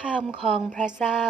คำของพระเจ้า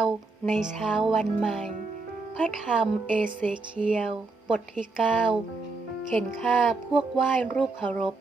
ในเช้าวันใหม่ พระธรรมเอเสเคียลบทที่ 9 เข็นฆ่าพวกไหว้รูปเคารพ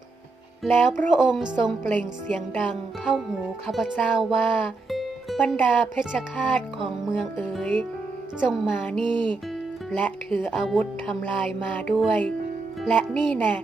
แล้วพระองค์ทรงเปล่งเสียงดังเข้าหูข้าพเจ้าว่า บรรดาเพชฌฆาตของเมืองเอ๋ย จงมานี่ และถืออาวุธทำลายมาด้วย และนี่แน่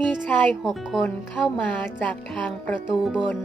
มีชายหกคนเข้ามาจากทางประตูบน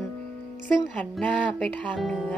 ซึ่งหันหน้าไปทางเหนือ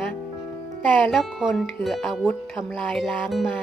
แต่ละคนถืออาวุธทำลายล้างมา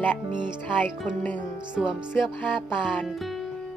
และมีชายคนหนึ่งสวมเสื้อผ้าปาน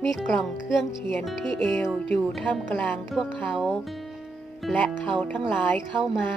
มีกล่องเครื่องเขียนที่เอวอยู่ท่ามกลางพวกเขา และเขาทั้งหลายเข้ามา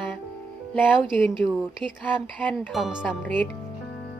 แล้วยืนอยู่ที่ข้างแท่นทองสำริด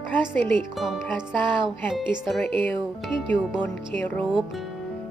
พระสิริของพระเจ้าแห่งอิสราเอลที่อยู่บนเครูป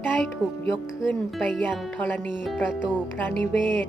ได้ถูกยกขึ้นไปยังธรณีประตูพระนิเวศ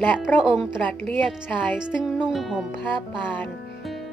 และพระองค์ตรัสเรียกชายซึ่งนุ่งห่มผ้าปาน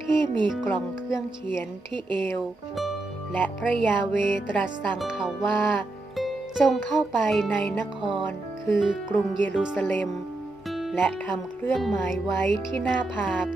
ที่มีกล่องเครื่องเขียนที่เอว และพระยาเวตรัสสั่งเขาว่าจงเข้าไปในนครคือกรุงเยรูซาเล็ม และทำเครื่องหมายไว้ที่หน้าผาก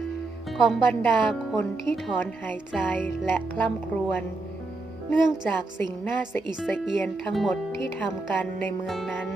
ของบรรดาคนที่ถอนหายใจและคล่ำครวญเนื่องจากสิ่งน่าสะอิดสะเอียนทั้งหมดที่ทำกันในเมืองนั้น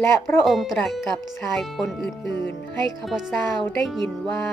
และพระองค์ตรัสกับชายคนอื่นๆ ให้ข้าพเจ้าได้ยินว่า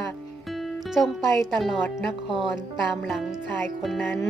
จงไปตลอดนครตามหลังชายคนนั้น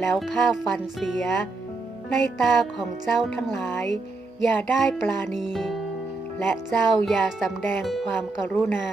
แล้วฆ่าฟันเสีย ในตาของเจ้าทั้งหลาย อย่าได้ปลาณี และเจ้าอย่าสำแดงความกรุณา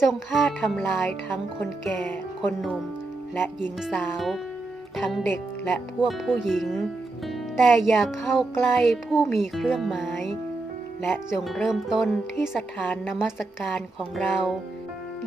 จงฆ่าทำลายทั้งคนแก่ คนหนุ่ม และหญิงสาว ทั้งเด็กและพวกผู้หญิง แต่อย่าเข้าใกล้ผู้มีเครื่องหมาย และจงเริ่มต้นที่สถานนมัสการของเรา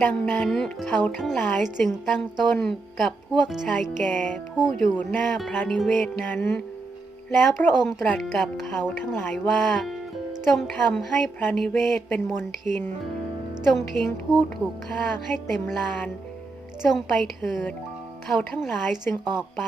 ดังนั้นเขาทั้งหลายจึงตั้งต้นกับพวกชายแก่ผู้อยู่หน้าพระนิเวศนั้น แล้วพระองค์ตรัสกับเขาทั้งหลายว่า จงทำให้พระนิเวศเป็นมนทิน จงทิ้งผู้ถูกฆ่าให้เต็มลาน จงไปเถิด เขาทั้งหลายจึงออกไป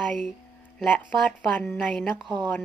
และฟาดฟันในนคร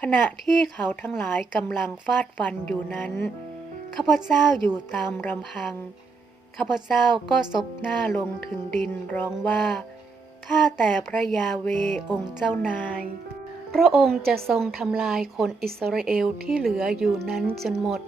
ขณะที่เขาทั้งหลายกำลังฟาดฟันอยู่นั้น ข้าพเจ้าอยู่ตามรำพัง ข้าพเจ้าก็ซบหน้าลงถึงดินร้องว่า ข้าแต่พระยาเวองค์เจ้านาย พระองค์จะทรงทำลายคนอิสราเอลที่เหลืออยู่นั้นจนหมด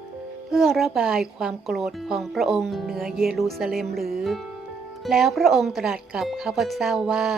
เพื่อระบายความโกรธของพระองค์เหนือเยรูซาเล็มหรือ แล้วพระองค์ตรัสกับข้าพเจ้าว่า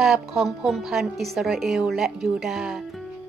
บาปของพงพันธ์อิสราเอลและยูดาห์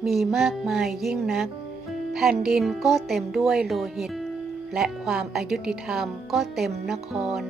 มีมากมายยิ่งนัก แผ่นดินก็เต็มด้วยโลหิต และความอายุติธรรมก็เต็มนคร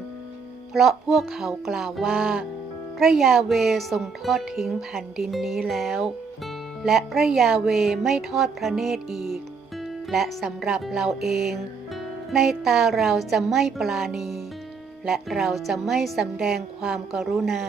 เพราะพวกเขากล่าวว่า พระยาเวทรงทอดทิ้งแผ่นดินนี้แล้ว และพระยาเวไม่ทอดพระเนตรอีก และสำหรับเราเอง ในตาเราจะไม่ปราณี และเราจะไม่สำแดงความกรุณา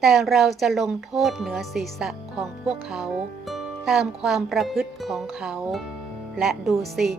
แต่เราจะลงโทษเหนือศีรษะของพวกเขา ตามความประพฤติของเขา และดูสิ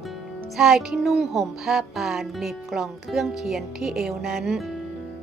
ชายที่นุ่งห่มผ้าปานหนีบกล่องเครื่องเขียนที่เอวนั้น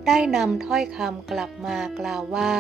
ได้นำถ้อยคำกลับมากล่าวว่า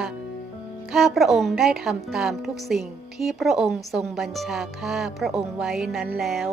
ข้าพระองค์ได้ทำตามทุกสิ่งที่พระองค์ทรงบัญชาข้าพระองค์ไว้นั้นแล้ว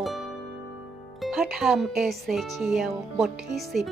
พระธรรมเอเสเคียลบทที่สิบ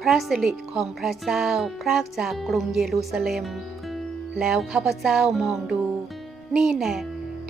พระสิริของพระเจ้าพรากจากกรุงเยรูซาเล็ม แล้วข้าพเจ้ามองดู นี่แน่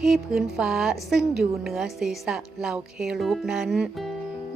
ที่พื้นฟ้าซึ่งอยู่เหนือศีรษะเหล่าเครูปนั้น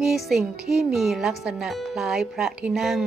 มีสิ่งที่มีลักษณะคล้ายพระที่นั่ง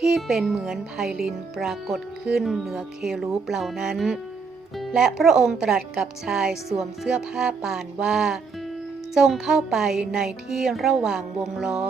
ที่เป็นเหมือนไพลินปรากฏขึ้นเหนือเครูปเหล่านั้น และพระองค์ตรัสกับชายสวมเสื้อผ้าป่านว่า จงเข้าไปในที่ระหว่างวงล้อ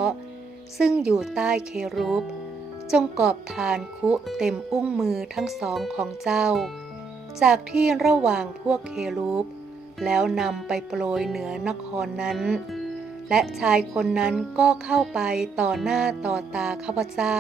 ซึ่งอยู่ใต้เครูป จงกอบทานคุเต็มอุ้งมือทั้งสองของเจ้า จากที่ระหว่างพวกเครูป แล้วนำไปโปรยเหนือนครนั้น และชายคนนั้นก็เข้าไปต่อหน้าต่อตาข้าพเจ้า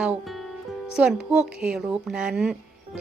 ส่วนพวกเครูปนั้น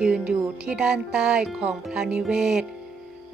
ยืนอยู่ที่ด้านใต้ของพระนิเวศ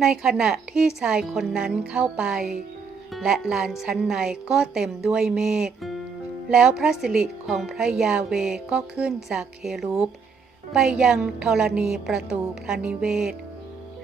ในขณะที่ชายคนนั้นเข้าไป และลานชั้นในก็เต็มด้วยเมฆ แล้วพระสิริของพระยาเวก็ขึ้นจากเครูป ไปยังธรณีประตูพระนิเวศ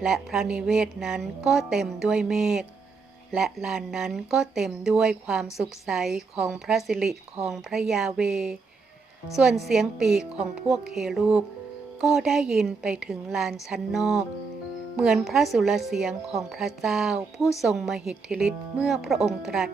และพระนิเวศนั้นก็เต็มด้วยเมฆ และลานนั้นก็เต็มด้วยความสุขใสของพระสิริของพระยาเว ส่วนเสียงปีกของพวกเครูป ก็ได้ยินไปถึงลานชั้นนอก เหมือนพระสุรเสียงของพระเจ้าผู้ทรงมหิทธิฤทธิ์เมื่อพระองค์ตรัส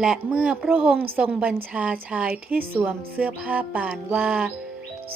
และเมื่อพระองค์ทรงบัญชาชายที่สวมเสื้อผ้าปานว่า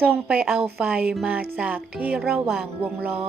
ทรงไปเอาไฟมาจากที่ระหว่างวงล้อ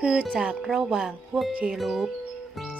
คือจากระหว่างพวกเครูป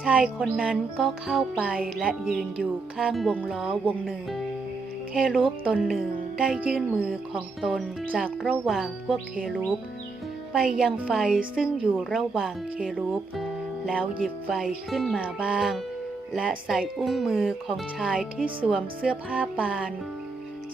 ชายคนนั้นก็เข้าไปและยืนอยู่ข้างวงล้อวงหนึ่ง เครูปตนหนึ่งได้ยื่นมือของตนจากระหว่างพวกเครูปไปยังไฟซึ่งอยู่ระหว่างเครูปแล้วหยิบไฟขึ้นมาบ้าง และใส่อุ้งมือของชายที่สวมเสื้อผ้าปาน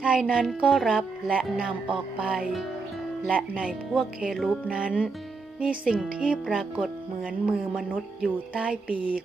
ชายนั้นก็รับและนำออกไป และในพวกเครูปนั้น มีสิ่งที่ปรากฏเหมือนมือมนุษย์อยู่ใต้ปีก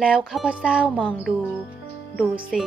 แล้วข้าพเจ้ามองดู ดูสิ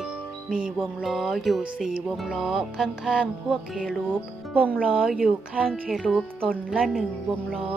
มีวงล้ออยู่สี่วงล้อข้างๆ พวกเครูป วงล้ออยู่ข้างเครูปตนละหนึ่งวงล้อ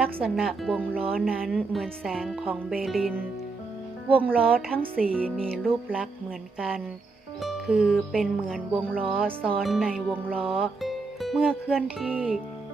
ลักษณะวงล้อนั้นเหมือนแสงของเบลิน วงล้อทั้งสี่มีรูปลักษณ์เหมือนกัน คือเป็นเหมือนวงล้อซ้อนในวงล้อ เมื่อเคลื่อนที่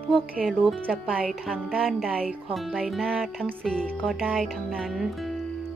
พวกเครูปจะไปทางด้านใดของใบหน้าทั้งสี่ก็ได้ทั้งนั้น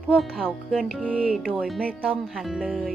พวกเขาเคลื่อนที่โดยไม่ต้องหันเลย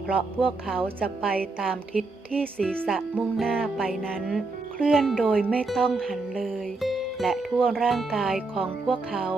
เพราะพวกเขาจะไปตามทิศที่ศีรษะมุ่งหน้าไปนั้น เคลื่อนโดยไม่ต้องหันเลย และทั่วร่างกายของพวกเขา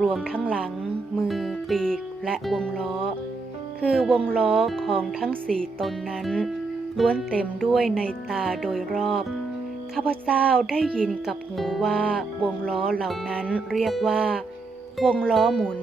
รวมทั้งหลัง มือ ปีก และวงล้อ คือวงล้อของทั้งสี่ตนนั้นล้วนเต็มด้วยในตาโดยรอบ ข้าพเจ้าได้ยินกับหูว่าวงล้อเหล่านั้นเรียกว่า วงล้อหมุน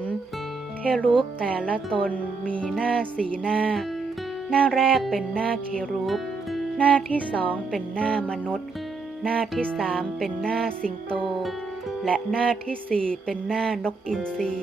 เครูปแต่ละตนมีหน้าสีหน้า หน้าแรกเป็นหน้าเครูป หน้าที่สองเป็นหน้ามนุษย์ หน้าที่สามเป็นหน้าสิงโต และหน้าที่สี่เป็นหน้านกอินทรี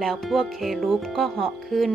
แล้วพวกเครูปก็เหาะขึ้น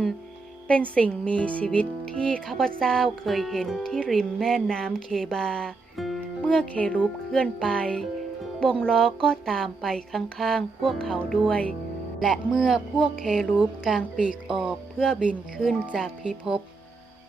เป็นสิ่งมีชีวิตที่ข้าพเจ้าเคยเห็นที่ริมแม่น้ำเคบา เมื่อเครูปเคลื่อนไป วงล้อก็ตามไปข้างๆพวกเขาด้วย และเมื่อพวกเครูปกางปีกออกเพื่อบินขึ้นจากพิภพ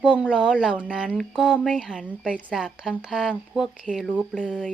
วงล้อเหล่านั้นก็ไม่หันไปจากข้างๆพวกเครูปเลย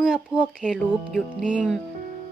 เมื่อพวกเครูปหยุดนิ่ง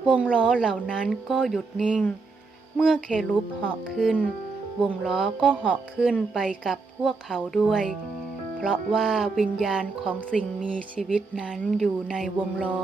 วงล้อเหล่านั้นก็หยุดนิ่ง เมื่อเครูปเหาะขึ้น วงล้อก็เหาะขึ้นไปกับพวกเขาด้วย เพราะว่าวิญญาณของสิ่งมีชีวิตนั้นอยู่ในวงล้อ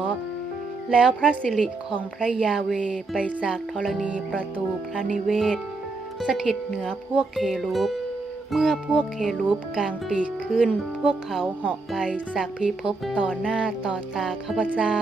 แล้วพระสิริของพระยาเวไปจากธรณีประตูพระนิเวศ สถิตเหนือพวกเครูป เมื่อพวกเครูปกลางปีกขึ้น พวกเขาเหาะไปจากพิภพต่อหน้าต่อตาข้าพเจ้า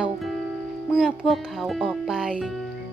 เมื่อพวกเขาออกไป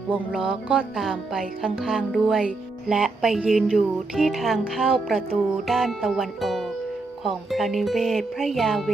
วงล้อก็ตามไปข้างๆด้วย และไปยืนอยู่ที่ทางเข้าประตูด้านตะวันออกของพระนิเวศพระยาเว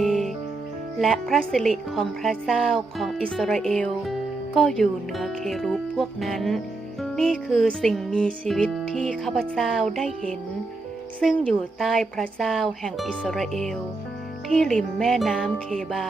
และพระสิริของพระเจ้าของอิสราเอล ก็อยู่เหนือเครูปพวกนั้น นี่คือสิ่งมีชีวิตที่ข้าพเจ้าได้เห็น ซึ่งอยู่ใต้พระเจ้าแห่งอิสราเอล ที่ริมแม่น้ำเคบา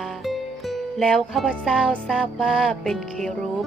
แล้วข้าพเจ้าทราบว่าเป็นเครูป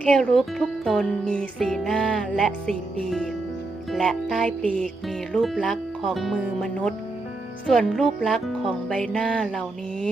เครูปทุกตนมีสีหน้าและสีปีก และใต้ปีกมีรูปลักษณ์ของมือมนุษย์ ส่วนรูปลักษณ์ของใบหน้าเหล่านี้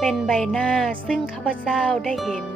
เป็นใบหน้าซึ่งข้าพเจ้าได้เห็น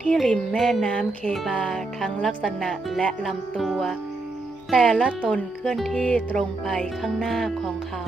ที่ริมแม่น้ำเคบาทั้งลักษณะและลำตัว แต่ละตนเคลื่อนที่ตรงไปข้างหน้าของเขา